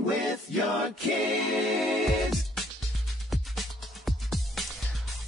With your kids.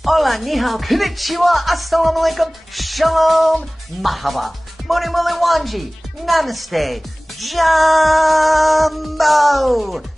Hola, ni hao, konnichiwa, assalamu alaikum, shalom, mahaba, moni wanji, namaste, jumbo,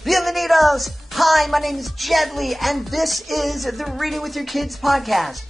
bienvenidos. Hi, my name is Jed Lee, and this is the Reading with Your Kids podcast.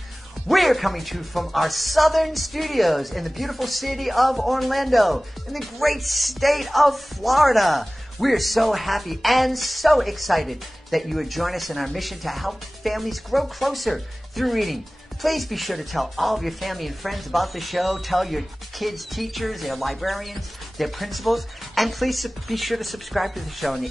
We're coming to you from our southern studios in the beautiful city of Orlando, in the great state of Florida. We're so happy and so excited that you would join us in our mission to help families grow closer through reading. Please be sure to tell all of your family and friends about the show. Tell your kids' teachers, their librarians, their principals, and please be sure to subscribe to the show on the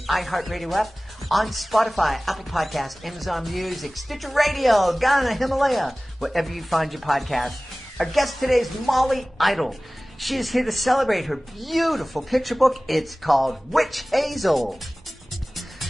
iHeartRadio app, on Spotify, Apple Podcasts, Amazon Music, Stitcher Radio, Gaana, Himalaya, wherever you find your podcast. Our guest today is Molly Idle. She is here to celebrate her beautiful picture book. It's called Witch Hazel.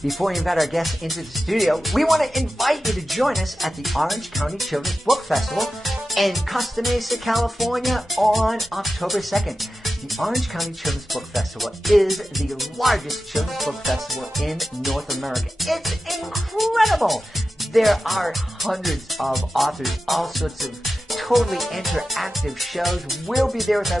Before we invite our guests into the studio, we want to invite you to join us at the Orange County Children's Book Festival in Costa Mesa, California on October 2nd. The Orange County Children's Book Festival is the largest children's book festival in North America. It's incredible! There are hundreds of authors, all sorts of totally interactive shows. We'll be there with our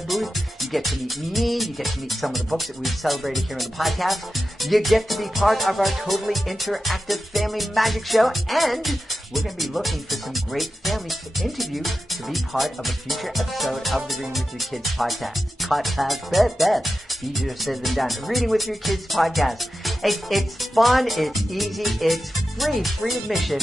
booth. You get to meet me. You get to meet some of the books that we've celebrated here on the podcast. You get to be part of our totally interactive family magic show. And we're going to be looking for some great families to interview to be part of a future episode of the Reading with Your Kids podcast. Podcast, bet, bet. Easier said than done. Reading with Your Kids podcast. It, it's fun. It's easy. It's free. Free admission.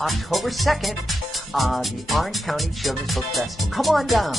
October 2nd uh, the Orange County Children's Book Festival. Come on down.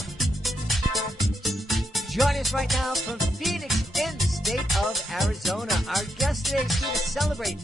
Join us right now from Phoenix in the state of Arizona. Our guest today is here to celebrate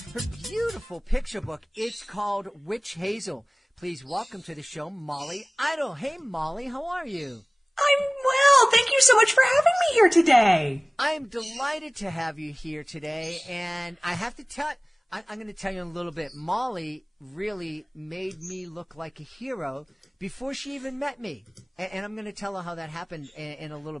her beautiful picture book. It's called Witch Hazel. Please welcome to the show Molly Idle. Hey Molly, how are you? I'm well. Thank you so much for having me here today. I'm delighted to have you here today, and I have to tell I, am going to tell you in a little bit. Molly really made me look like a hero before she even met me. And, and I'm going to tell her how that happened in, in, a little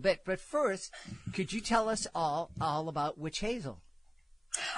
bit. But first, could you tell us all, all about Witch Hazel?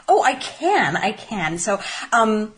Oh, I can. I can. So, um,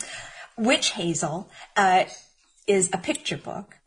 Witch Hazel, uh, is a picture book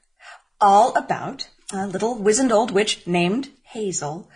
all about a little wizened old witch named Hazel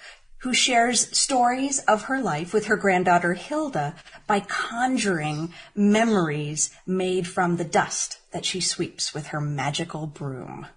who shares stories of her life with her granddaughter Hilda by conjuring memories made from the dust that she sweeps with her magical broom.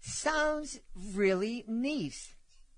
Sounds really neat.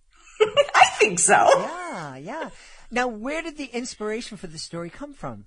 I think so. Yeah, yeah. Now, where did the inspiration for the story come from?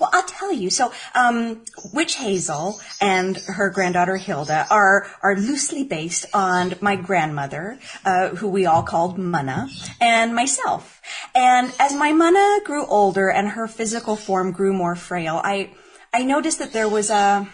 Well, I'll tell you. So, um, Witch Hazel and her granddaughter Hilda are are loosely based on my grandmother, uh, who we all called Munna, and myself. And as my Munna grew older and her physical form grew more frail, I I noticed that there was a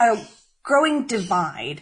a growing divide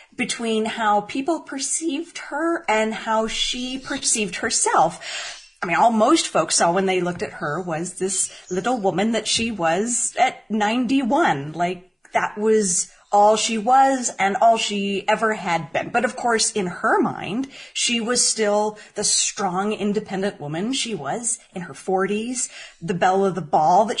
between how people perceived her and how she perceived herself. I mean, all most folks saw when they looked at her was this little woman that she was at 91. Like, that was all she was and all she ever had been. But of course, in her mind, she was still the strong, independent woman she was in her 40s, the belle of the ball that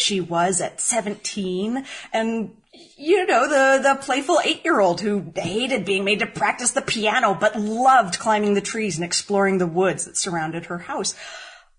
she was at 17, and you know, the, the playful eight-year-old who hated being made to practice the piano, but loved climbing the trees and exploring the woods that surrounded her house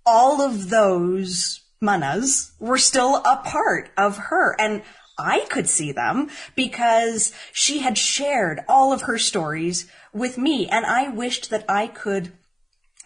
all of those manas were still a part of her. And I could see them because she had shared all of her stories with me. And I wished that I could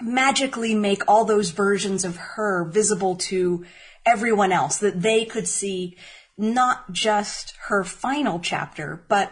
magically make all those versions of her visible to everyone else, that they could see not just her final chapter, but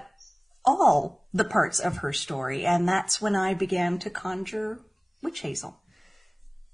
all the parts of her story. And that's when I began to conjure Witch Hazel.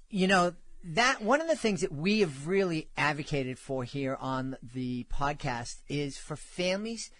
You know, that one of the things that we have really advocated for here on the podcast is for families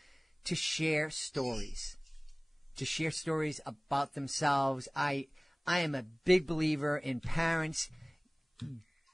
to share stories, to share stories about themselves. I I am a big believer in parents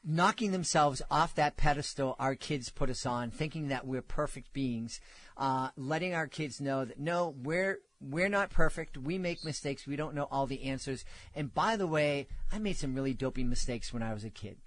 knocking themselves off that pedestal our kids put us on, thinking that we're perfect beings, uh, letting our kids know that no, we're we're not perfect. We make mistakes. We don't know all the answers. And by the way, I made some really dopey mistakes when I was a kid.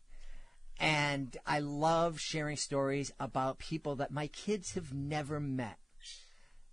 and I love sharing stories about people that my kids have never met.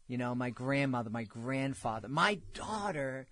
You know, my grandmother, my grandfather, my daughter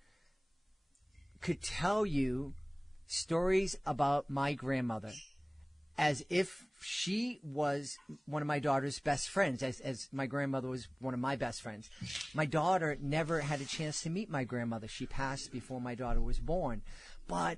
could tell you stories about my grandmother as if she was one of my daughter's best friends, as, as my grandmother was one of my best friends. My daughter never had a chance to meet my grandmother. She passed before my daughter was born. But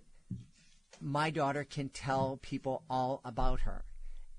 my daughter can tell people all about her.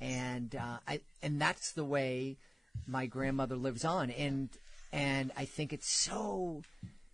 And, uh, I, and that's the way my grandmother lives on. And, and I think it's so,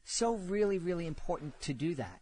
so really, really important to do that.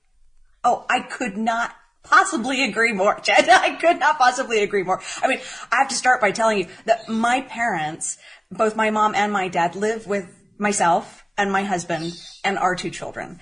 Oh, I could not possibly agree more, Jed. I could not possibly agree more. I mean, I have to start by telling you that my parents, both my mom and my dad, live with myself and my husband and our two children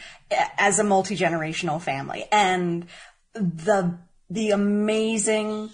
as a multi-generational family. And the, the amazing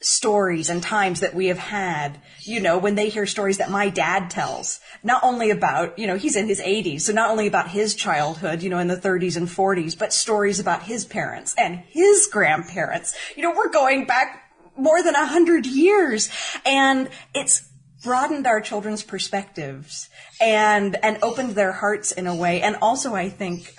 stories and times that we have had, you know, when they hear stories that my dad tells, not only about, you know, he's in his 80s, so not only about his childhood, you know, in the 30s and 40s, but stories about his parents and his grandparents. You know, we're going back more than a hundred years and it's broadened our children's perspectives and, and opened their hearts in a way. And also, I think,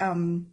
um,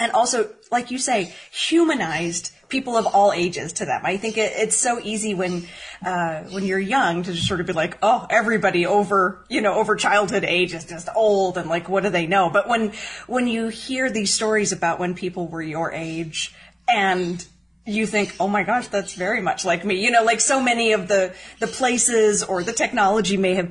and also, like you say, humanized people of all ages to them. I think it, it's so easy when uh, when you're young to just sort of be like, oh, everybody over you know over childhood age is just old and like what do they know? But when when you hear these stories about when people were your age and you think, oh my gosh, that's very much like me. You know, like so many of the, the places or the technology may have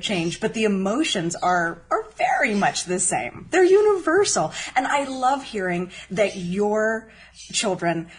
changed, but the emotions are, are very much the same. They're universal. And I love hearing that your children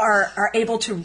are are able to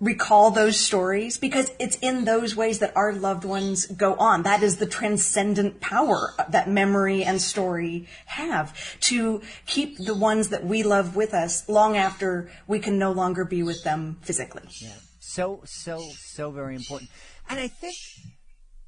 recall those stories because it's in those ways that our loved ones go on. That is the transcendent power that memory and story have to keep the ones that we love with us long after we can no longer be with them physically. Yeah. So, so, so very important. And I think,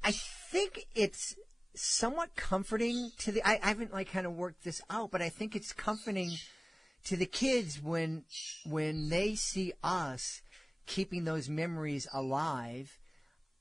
I think it's somewhat comforting to the, I, I haven't like kind of worked this out, but I think it's comforting to the kids when when they see us keeping those memories alive,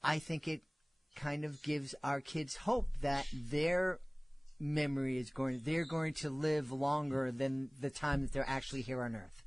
I think it kind of gives our kids hope that their memory is going they're going to live longer than the time that they're actually here on earth.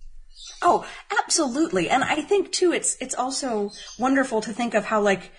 Oh, absolutely. And I think too it's it's also wonderful to think of how like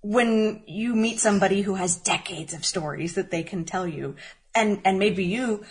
when you meet somebody who has decades of stories that they can tell you and and maybe you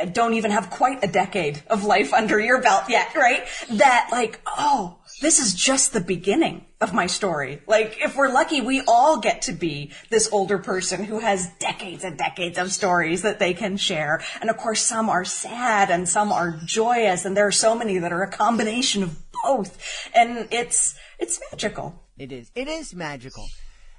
uh, don't even have quite a decade of life under your belt yet, right? That like, oh, this is just the beginning of my story. Like, if we're lucky, we all get to be this older person who has decades and decades of stories that they can share. And of course, some are sad and some are joyous, and there are so many that are a combination of both. And it's it's magical. It is. It is magical.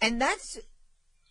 And that's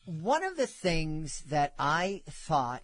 one of the things that I thought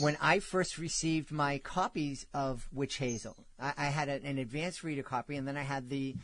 when I first received my copies of Witch Hazel. I, I had a, an advanced reader copy, and then I had the,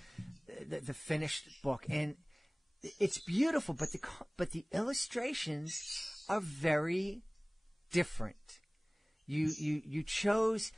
the, the finished book, and it's beautiful, but the but the illustrations are very different. You you you chose.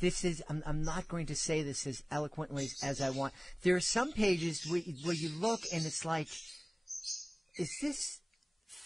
This is I'm, I'm not going to say this as eloquently as I want. There are some pages where, where you look and it's like, is this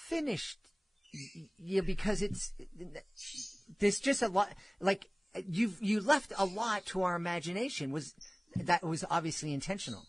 finished yeah, because it's there's just a lot. Like you you left a lot to our imagination. Was that was obviously intentional?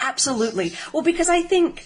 Absolutely. Well, because I think,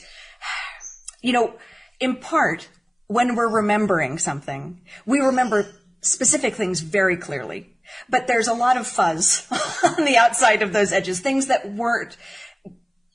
you know, in part, when we're remembering something, we remember specific things very clearly. But there's a lot of fuzz on the outside of those edges, things that weren't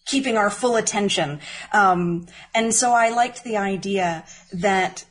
keeping our full attention. Um, and so I liked the idea that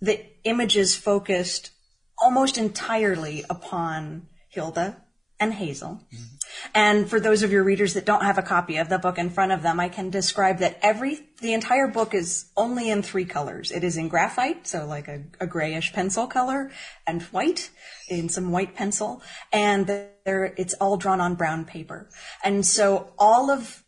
the images focused almost entirely upon Hilda and Hazel. Mm-hmm. And for those of your readers that don't have a copy of the book in front of them, I can describe that every, the entire book is only in three colors. It is in graphite, so like a, a grayish pencil color, and white, in some white pencil, and there, it's all drawn on brown paper. And so all of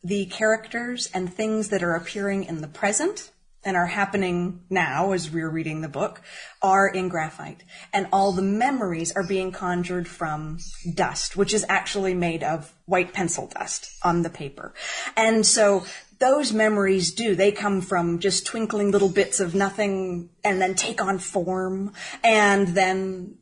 the characters and things that are appearing in the present and are happening now as we're reading the book are in graphite. And all the memories are being conjured from dust, which is actually made of white pencil dust on the paper. And so those memories do. They come from just twinkling little bits of nothing and then take on form and then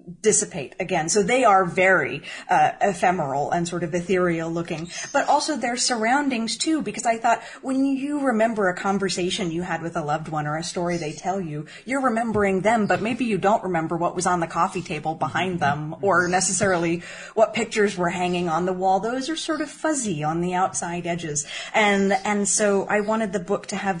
dissipate again. So they are very uh, ephemeral and sort of ethereal looking, but also their surroundings too, because I thought when you remember a conversation you had with a loved one or a story they tell you, you're remembering them, but maybe you don't remember what was on the coffee table behind them or necessarily what pictures were hanging on the wall. Those are sort of fuzzy on the outside edges. And, and so I wanted the book to have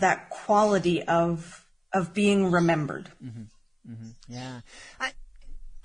that quality of, of being remembered. Mm-hmm. Mm-hmm. Yeah. I,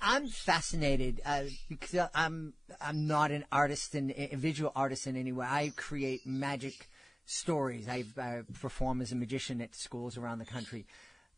I'm fascinated uh, because I'm I'm not an artist and a visual artist in any way. I create magic stories. I, I perform as a magician at schools around the country.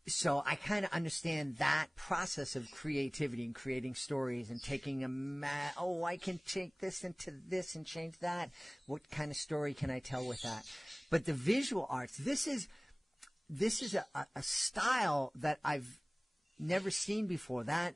So I kind of understand that process of creativity and creating stories and taking a ma- oh I can take this into this and change that. What kind of story can I tell with that? But the visual arts, this is this is a, a style that I've never seen before. That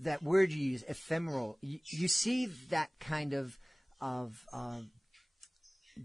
that word you use, ephemeral. You, you see that kind of of uh,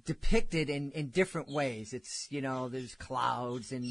depicted in in different ways. It's you know there's clouds and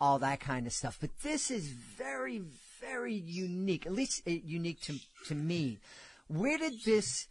all that kind of stuff. But this is very very unique, at least uh, unique to to me. Where did this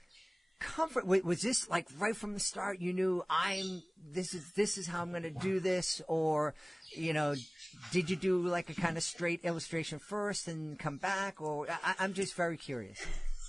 comfort was this like right from the start you knew i'm this is this is how i'm going to do this or you know did you do like a kind of straight illustration first and come back or I, am just very curious.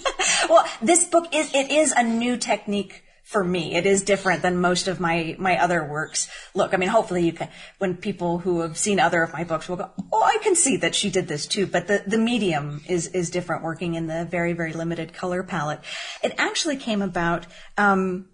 Well this book is it is a new technique for me. It is different than most of my, my other works. Look, I mean, hopefully you can, when people who have seen other of my books will go, oh, I can see that she did this too. But the, the medium is, is different working in the very, very limited color palette. It actually came about, um,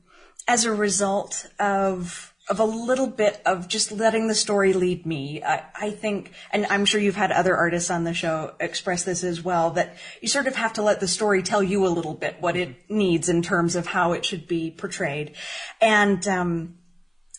as a result of of a little bit of just letting the story lead me. I, I, think, and I'm sure you've had other artists on the show express this as well, that you sort of have to let the story tell you a little bit what it needs in terms of how it should be portrayed. And, um,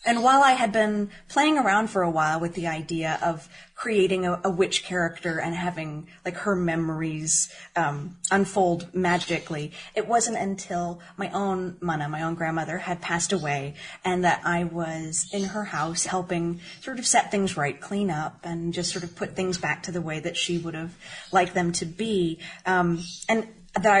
and while I had been playing around for a while with the idea of creating a, a witch character and having like her memories um, unfold magically, it wasn't until my own Mana, my own grandmother, had passed away, and that I was in her house helping sort of set things right, clean up, and just sort of put things back to the way that she would have liked them to be. Um, and that I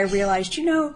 realized, you know,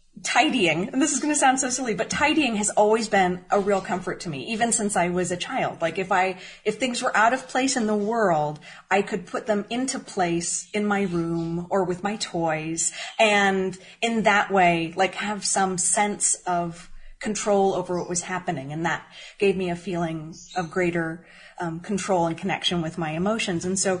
tidying, and this is going to sound so silly, but tidying has always been a real comfort to me, even since I was a child. Like if I, if things were out of place in the world, I could put them into place in my room or with my toys, and in that way, like have some sense of control over what was happening, and that gave me a feeling of greater um, control and connection with my emotions. And so,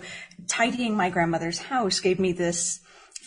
tidying my grandmother's house gave me this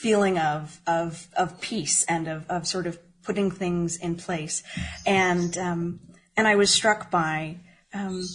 feeling of of of peace and of of sort of putting things in place, and um, and I was struck by. Um,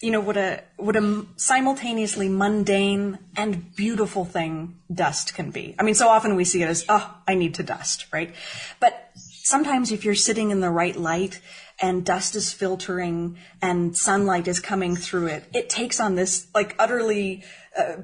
you know what a what a simultaneously mundane and beautiful thing dust can be. I mean, so often we see it as, oh, I need to dust, right? But sometimes if you're sitting in the right light and dust is filtering and sunlight is coming through it, it takes on this like utterly uh,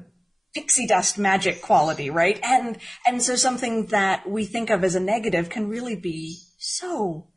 pixie dust magic quality, right? And, and so something that we think of as a negative can really be so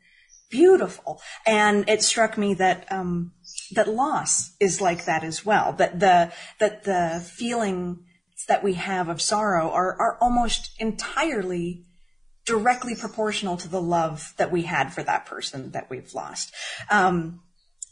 beautiful. And it struck me that, um, that loss is like that as well. That the, that the feelings that we have of sorrow are, are almost entirely directly proportional to the love that we had for that person that we've lost. Um,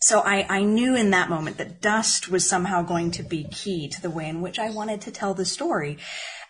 so I, I, knew in that moment that dust was somehow going to be key to the way in which I wanted to tell the story.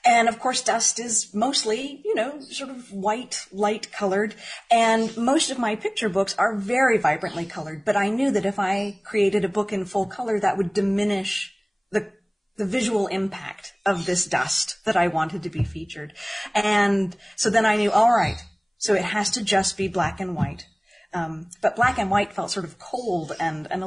And of course, dust is mostly, you know, sort of white, light colored. And most of my picture books are very vibrantly colored. But I knew that if I created a book in full color, that would diminish the, the visual impact of this dust that I wanted to be featured. And so then I knew, all right, so it has to just be black and white. Um, but black and white felt sort of cold and, and a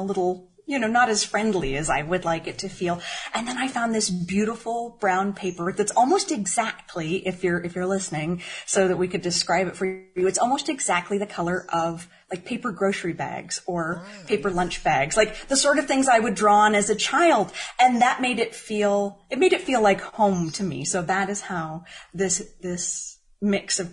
little, you know, not as friendly as I would like it to feel. And then I found this beautiful brown paper that's almost exactly, if you're, if you're listening, so that we could describe it for you, it's almost exactly the color of like paper grocery bags or paper lunch bags, like the sort of things I would draw on as a child. And that made it feel, it made it feel like home to me. So that is how this, this mix of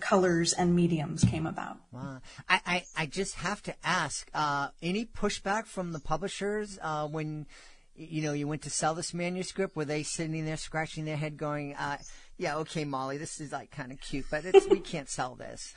colors and mediums came about. Wow. I, I, I just have to ask, uh, any pushback from the publishers, uh, when, you know, you went to sell this manuscript? Were they sitting there scratching their head going, uh, yeah, okay, Molly, this is like kind of cute, but it's, we can't sell this.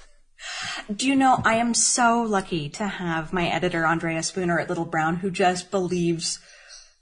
Do you know, I am so lucky to have my editor, Andrea Spooner at Little Brown, who just believes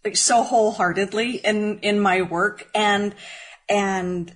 like so wholeheartedly in, in my work. And, and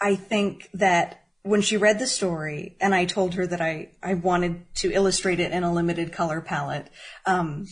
I think that when she read the story and I told her that I, I wanted to illustrate it in a limited color palette, um,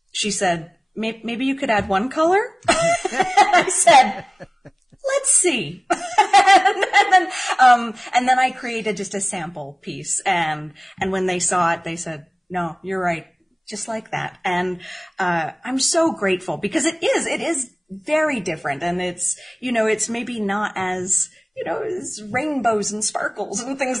she said, maybe you could add one color. I said, let's see. and then, um, and then I created just a sample piece and, and when they saw it, they said, no, you're right. Just like that. And, uh, I'm so grateful because it is, it is very different and it's, you know, it's maybe not as, you know, rainbows and sparkles and things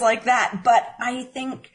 like that, but I think,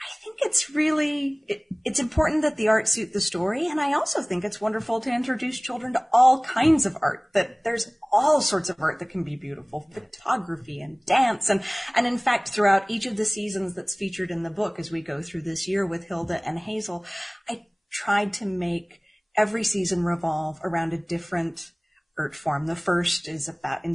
I think it's really, it, it's important that the art suit the story. And I also think it's wonderful to introduce children to all kinds of art, that there's all sorts of art that can be beautiful, photography and dance. And, and in fact, throughout each of the seasons that's featured in the book, as we go through this year with Hilda and Hazel, I tried to make every season revolve around a different art form. The first is about in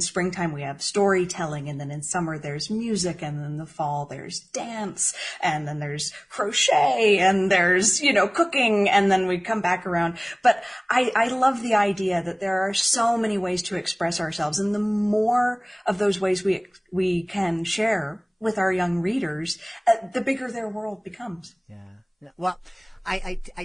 springtime we have storytelling and then in summer there's music and then in the fall there's dance and then there's crochet and there's, you know, cooking and then we come back around. But I, I love the idea that there are so many ways to express ourselves and the more of those ways we, we can share with our young readers, uh, the bigger their world becomes. Yeah. Well, I, I, I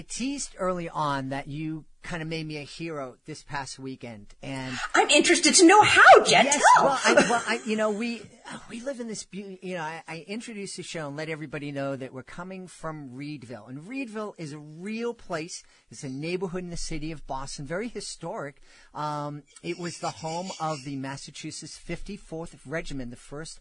teased early on that you kind of made me a hero this past weekend, and I'm interested to know how, Jed. yes, well, I, well, I, you know, we we live in this beauty. You know, I, I introduced the show and let everybody know that we're coming from Readville, and Readville is a real place. It's a neighborhood in the city of Boston, very historic. Um, it was the home of the Massachusetts 54th Regiment, the first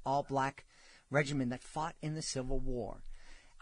all-black regiment that fought in the Civil War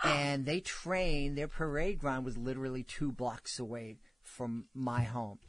and they trained. Their parade ground was literally two blocks away from my home.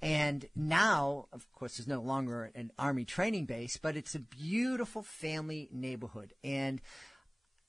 And now, of course, there's no longer an army training base, but it's a beautiful family neighborhood. And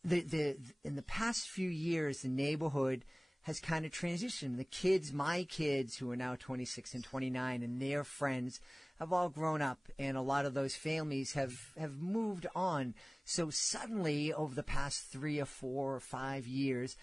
the the in the past few years, the neighborhood has kind of transitioned. The kids, my kids, who are now 26 and 29, and their friends have all grown up, and a lot of those families have have moved on. So suddenly, over the past three or four or five years,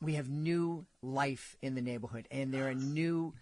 we have new life in the neighborhood, and there are new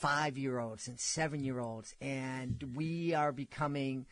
five year olds and seven year olds, and we are becoming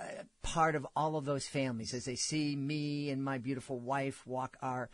uh, part of all of those families as they see me and my beautiful wife walk our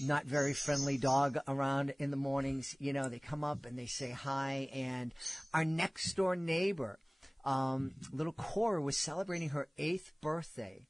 not very friendly dog around in the mornings. You know, they come up and they say hi, and our next door neighbor, um, little Cora, was celebrating her eighth birthday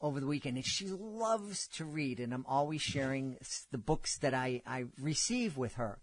over the weekend, and she loves to read, and I'm always sharing the books that I, I receive with her.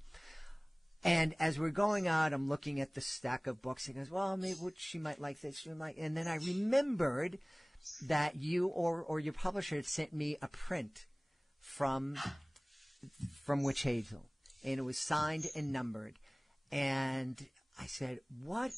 And as we're going out, I'm looking at the stack of books and goes, well, maybe she might like this, she might. And then I remembered that you or, or your publisher had sent me a print from from Witch Hazel, and it was signed and numbered. And I said, "What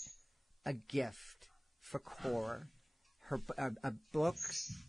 a gift for Cora! Her a, a book,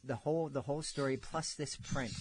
the whole the whole story, plus this print."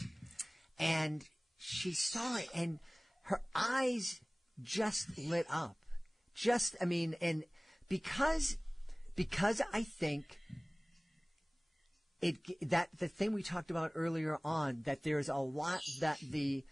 And she saw it, and her eyes just lit up. Just, I mean, and because because I think it that the thing we talked about earlier on that there's a lot that the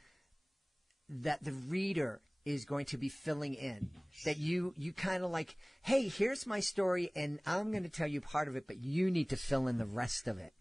that the reader is going to be filling in. That you you kind of like hey here's my story and i'm going to tell you part of it but you need to fill in the rest of it.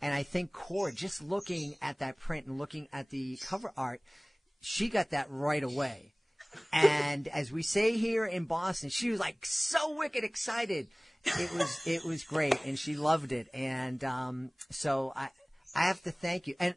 And i think Cora just looking at that print and looking at the cover art she got that right away. And as we say here in boston she was like so wicked excited it was it was great and she loved it and um, so i i have to thank you and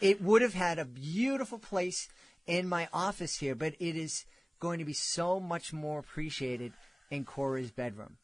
it would have had a beautiful place in my office here, but it is going to be so much more appreciated in Cora's bedroom.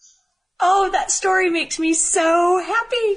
Oh, that story makes me so happy.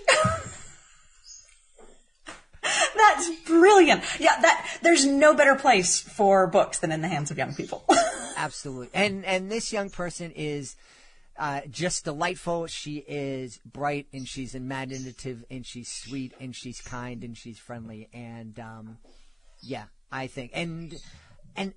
That's brilliant. Yeah, that there's no better place for books than in the hands of young people. Absolutely. And and this young person is uh, just delightful. She is bright and she's imaginative and she's sweet and she's kind and she's friendly and um, yeah, I think and and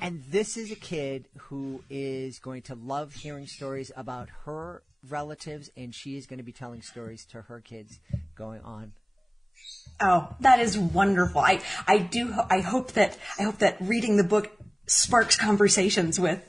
and this is a kid who is going to love hearing stories about her relatives and she is going to be telling stories to her kids going on Oh, that is wonderful. I, I do, I hope that, I hope that reading the book sparks conversations with,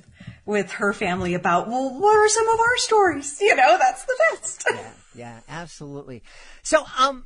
with her family about, well, what are some of our stories? You know, that's the best. yeah, yeah, absolutely. So, um,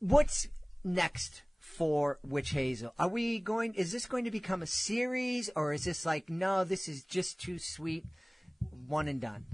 what's next for Witch Hazel? Are we going? Is this going to become a series, or is this like, no, this is just too sweet, one and done?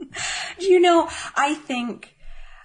you know, I think,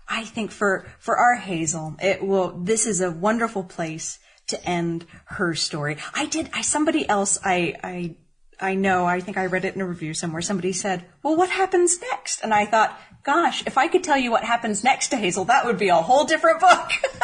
I think for, for our Hazel, it will, this is a wonderful place to end her story. I did, I, somebody else, I, I, I know, I think I read it in a review somewhere. Somebody said, well, what happens next? And I thought, gosh, if I could tell you what happens next to Hazel, that would be a whole different book.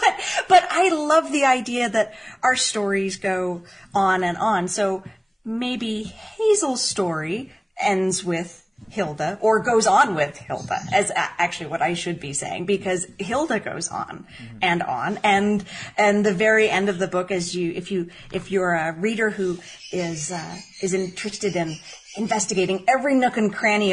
but, but I love the idea that our stories go on and on. So maybe Hazel's story ends with Hilda or goes on with Hilda as actually what I should be saying because Hilda goes on mm-hmm. and on and and the very end of the book as you if you if you're a reader who is uh, is interested in investigating every nook and cranny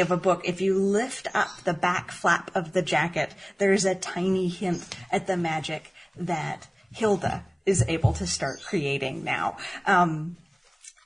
of a book if you lift up the back flap of the jacket there's a tiny hint at the magic that Hilda is able to start creating now um,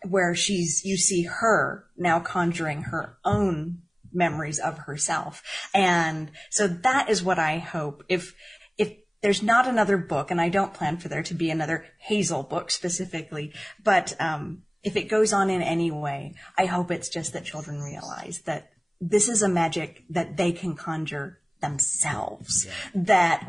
where she's you see her now conjuring her own memories of herself and so that is what i hope if if there's not another book and i don't plan for there to be another hazel book specifically but um, if it goes on in any way i hope it's just that children realize that this is a magic that they can conjure themselves yeah. that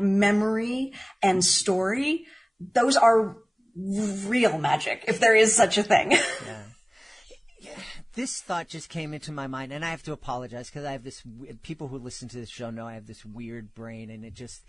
memory and story those are real magic, if there is such a thing. yeah. This thought just came into my mind, and I have to apologize because I have this. People who listen to this show know I have this weird brain, and it just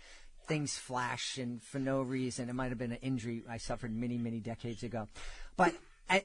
things flash, and for no reason. It might have been an injury I suffered many, many decades ago. But I,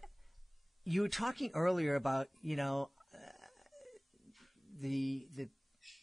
you were talking earlier about you know uh, the the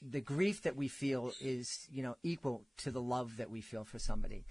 the grief that we feel is you know equal to the love that we feel for somebody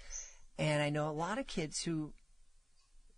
and I know a lot of kids who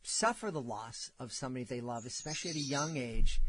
suffer the loss of somebody they love, especially at a young age,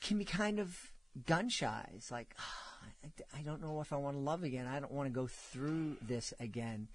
can be kind of gun shy. It's like, oh, I don't know if I want to love again. I don't want to go through this again.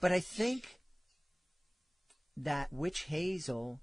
But I think that Witch Hazel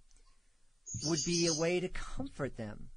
would be a way to comfort them,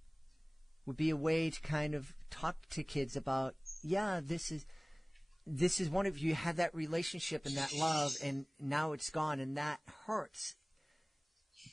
would be a way to kind of talk to kids about, yeah, this is this is one of you had that relationship and that love and now it's gone and that hurts.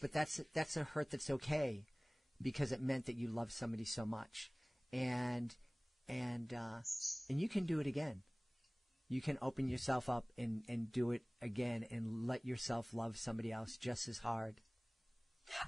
But that's that's a hurt that's okay because it meant that you loved somebody so much. And and uh, and you can do it again. You can open yourself up and and do it again and let yourself love somebody else just as hard.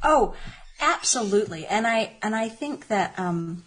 Oh absolutely. And i and i think that um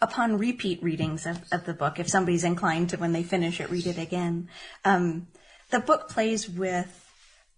upon repeat readings of, of the book, if somebody's inclined to, when they finish it, read it again, um, the book plays with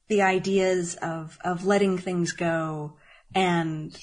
the ideas of, of letting things go and,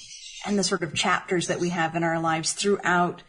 and the sort of chapters that we have in our lives throughout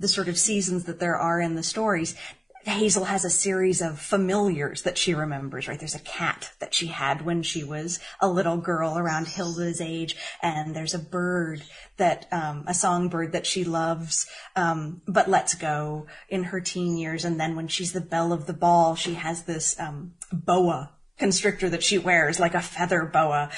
the sort of seasons that there are in the stories. Hazel has a series of familiars that she remembers, right? There's a cat that she had when she was a little girl around Hilda's age, and there's a bird that, um, a songbird that she loves, um, but lets go in her teen years. And then when she's the belle of the ball, she has this, um, boa constrictor that she wears, like a feather boa.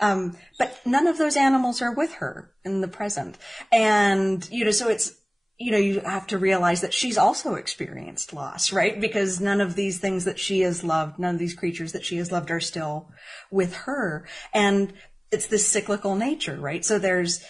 Um, but none of those animals are with her in the present. And, you know, so it's, you know, you have to realize that she's also experienced loss, right? Because none of these things that she has loved, none of these creatures that she has loved are still with her. And it's this cyclical nature, right? So there's,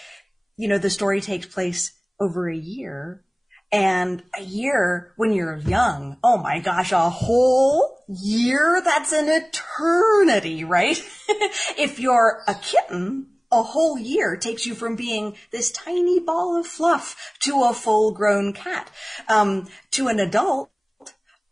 you know, the story takes place over a year and a year when you're young, oh my gosh, a whole year? That's an eternity, right? if you're a kitten, a whole year takes you from being this tiny ball of fluff to a full grown cat. Um, to an adult,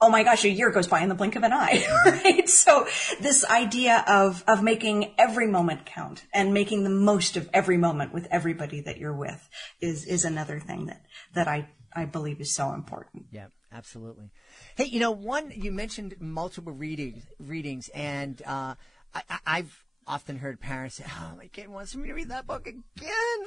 oh my gosh, a year goes by in the blink of an eye, right? So this idea of, of making every moment count and making the most of every moment with everybody that you're with is, is another thing that, that I, I believe is so important. Yeah, absolutely. Hey, you know, one, you mentioned multiple readings, readings and, uh, I, I've often heard parents say, oh, my kid wants me to read that book again.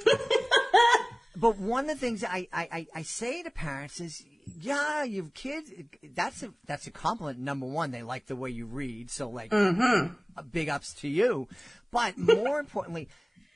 but one of the things I, I, I say to parents is, yeah, you've kids. That's a that's a compliment. Number one, they like the way you read, so like, mm-hmm. big ups to you. But more importantly,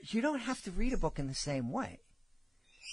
you don't have to read a book in the same way.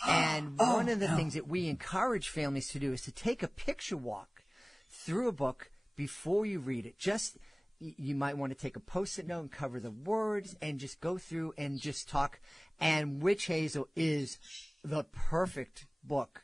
And oh, one of the no. things that we encourage families to do is to take a picture walk through a book before you read it. Just you might want to take a post-it note and cover the words and just go through and just talk. And Witch Hazel is the perfect book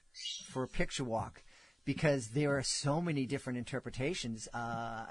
for a picture walk because there are so many different interpretations. Uh,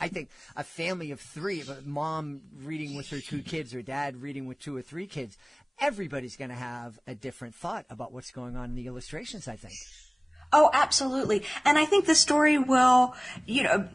I think a family of three, a mom reading with her two kids or dad reading with two or three kids, everybody's going to have a different thought about what's going on in the illustrations, I think. Oh, absolutely. And I think the story will, you know,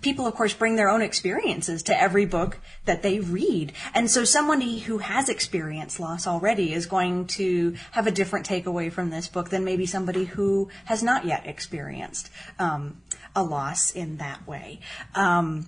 people, of course, bring their own experiences to every book that they read. And so somebody who has experienced loss already is going to have a different takeaway from this book than maybe somebody who has not yet experienced um, a loss in that way. Um,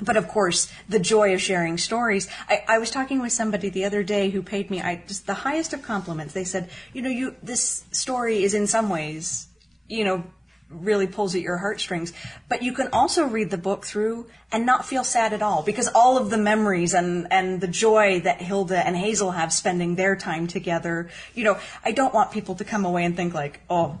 but of course, the joy of sharing stories. I, I, was talking with somebody the other day who paid me I, just the highest of compliments. They said, you know, you this story is in some ways, you know, really pulls at your heartstrings. But you can also read the book through and not feel sad at all because all of the memories and, and the joy that Hilda and Hazel have spending their time together, you know, I don't want people to come away and think like, oh,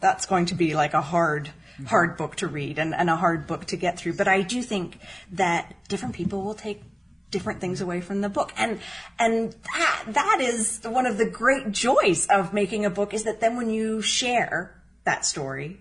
that's going to be like a hard, hard book to read and, and a hard book to get through. But I do think that different people will take different things away from the book. And and that that is one of the great joys of making a book is that then when you share that story,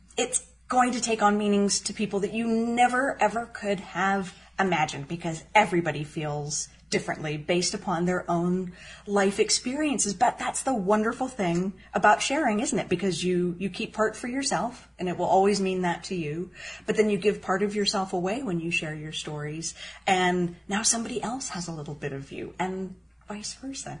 it's going to take on meanings to people that you never ever could have imagined because everybody feels differently based upon their own life experiences. But that's the wonderful thing about sharing isn't it? Because you you keep part for yourself and it will always mean that to you. But then you give part of yourself away when you share your stories and now somebody else has a little bit of you and vice versa.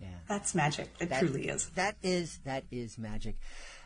Yeah. That's magic. It that, truly is. that is that is magic.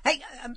Hey um,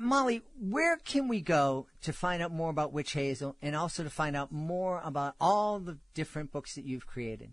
Molly, where can we go to find out more about Witch Hazel and also to find out more about all the different books that you've created?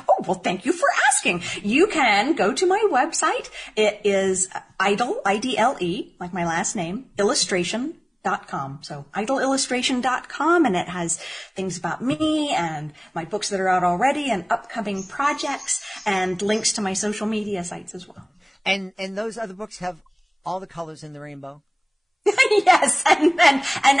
Oh, well, thank you for asking. You can go to my website. It is idle, I-D-L-E, like my last name, illustration dot com. So idleillustration.com and it has things about me and my books that are out already and upcoming projects and links to my social media sites as well. And and those other books have all the colors in the rainbow? yes, and, and and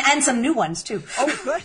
and some new ones too. Oh, good.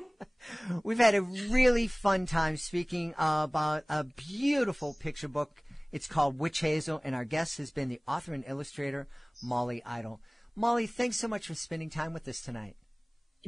We've had a really fun time speaking about a beautiful picture book. It's called Witch Hazel, and our guest has been the author and illustrator Molly Idle. Molly, thanks so much for spending time with us tonight.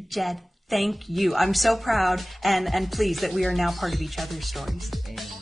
Jed, thank you. I'm so proud and, and pleased that we are now part of each other's stories. Amen.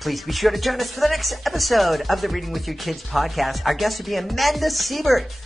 Please be sure to join us for the next episode of the Reading with Your Kids podcast. Our guest will be Amanda Siebert.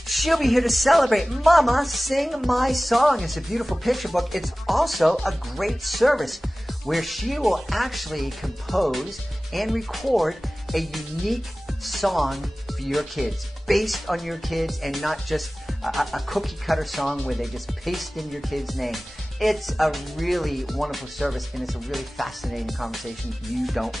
She'll be here to celebrate Mama Sing My Song. It's a beautiful picture book. It's also a great service where she will actually compose and record a unique song for your kids based on your kids and not just a, a cookie cutter song where they just paste in your kid's name. It's a really wonderful service and it's a really fascinating conversation you don't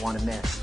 want to miss.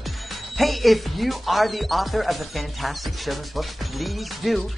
Hey, if you are the author of a fantastic children's book, please do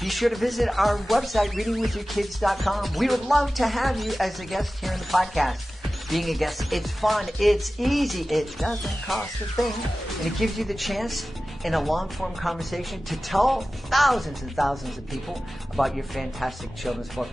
be sure to visit our website, readingwithyourkids.com. We would love to have you as a guest here in the podcast. Being a guest, it's fun, it's easy, it doesn't cost a thing, and it gives you the chance in a long form conversation to tell thousands and thousands of people about your fantastic children's book.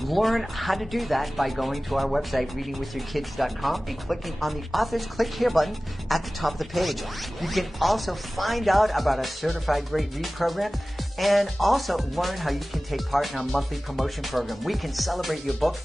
Learn how to do that by going to our website, readingwithyourkids.com, and clicking on the author's click here button at the top of the page. You can also find out about our certified great read program and also learn how you can take part in our monthly promotion program. We can celebrate your book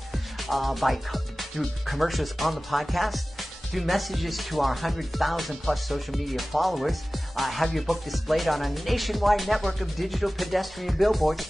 uh, by through commercials on the podcast through messages to our 100,000 plus social media followers. Uh, have your book displayed on a nationwide network of digital pedestrian billboards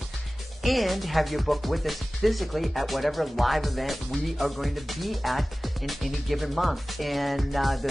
and have your book with us physically at whatever live event we are going to be at in any given month. And uh, the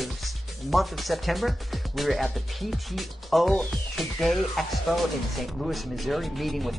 month of September, we were at the PTO Today Expo in St. Louis, Missouri, meeting with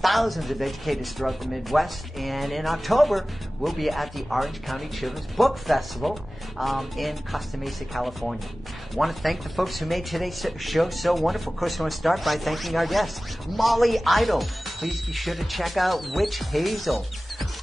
thousands of educators throughout the Midwest. And in October, we'll be at the Orange County Children's Book Festival um, in Costa Mesa, California. I want to thank the folks who made today's show so wonderful. Of course, I want to start by thanking our guest, Molly Idle. Please be sure to check out Witch Hazel.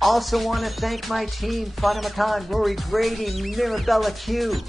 Also want to thank my team, Fatima Khan, Rory Grady, Mirabella Q.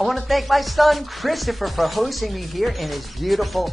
I want to thank my son, Christopher, for hosting me here in his beautiful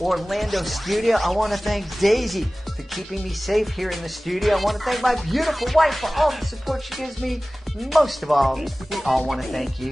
Orlando studio. I want to thank Daisy for keeping me safe here in the studio. I want to thank my beautiful wife for all the support she gives me. Most of all, we all want to thank you.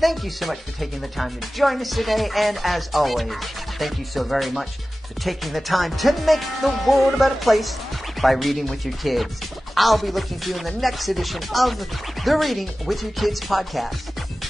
Thank you so much for taking the time to join us today. And as always, thank you so very much for taking the time to make the world a better place by reading with your kids. I'll be looking for you in the next edition of the Reading with Your Kids podcast.